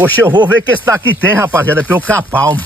Poxa, eu vou ver que esse daqui tem, rapaziada, pra eu capar.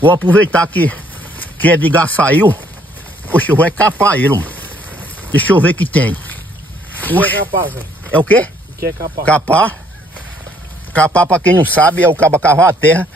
Vou aproveitar que, que Edgar saiu. Poxa, eu vou é capar ele, mano. Deixa eu ver que tem. O que é capar, Zé? É o quê? O que é capar? Capar. Capar, pra quem não sabe, é o cabo cavar a terra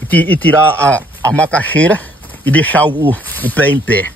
e, ti- tirar a, a macaxeira e deixar o, o pé em pé.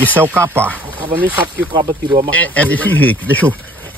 Isso é o capar. O cabo nem sabe que o cabo tirou a marca. É, é desse jeito. Deixa eu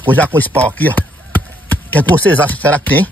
coisar com esse pau aqui, ó. O que é que vocês acham? Será que tem?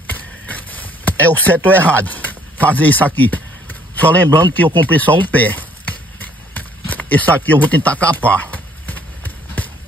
É o certo ou errado? Fazer isso aqui. Só lembrando que eu comprei só um pé. Esse aqui eu vou tentar capar.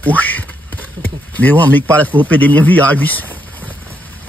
Oxe. Meu amigo, parece que eu vou perder minha viagem.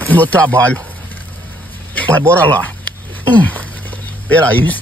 No meu trabalho. Mas bora lá. Hum. Pera aí, viu?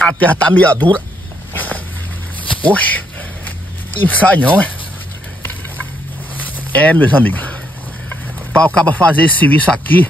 A terra tá meia dura. Oxe. Não sai não, é? É, meus amigos. Para o fazer esse serviço aqui,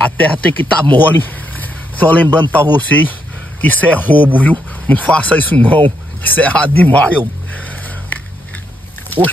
a terra tem que estar tá mole. Só lembrando para vocês que isso é roubo, viu? Não faça isso não. Isso é errado demais. Ô,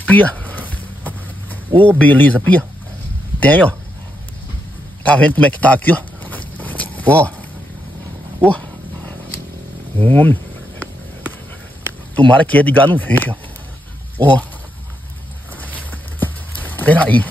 pia. Ô, beleza, pia. Tem, ó. Tá vendo como é que tá aqui, ó? Ó. Ó. Homem. Tomara que Edgar não veja. Ó. Peraí.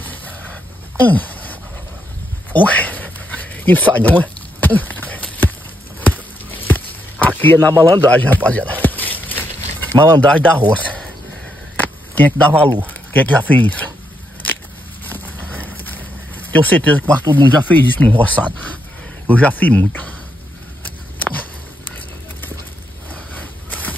Hum. Oxe. Não, é? Aqui é na malandragem, rapaziada. Malandragem da roça. Quem é que dá valor? Quem é que já fez isso? Tenho certeza que quase todo mundo já fez isso no roçado. Eu já fiz muito.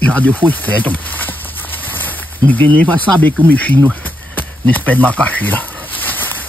Já deu foi certo. Ninguém nem vai saber que eu mexi no, nesse pé de macaxeira.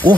Ô,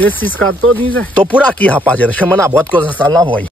Esse ciscado todinho, Zé. tô por aqui, rapaziada. Chamando a bota que eu já saio na voz.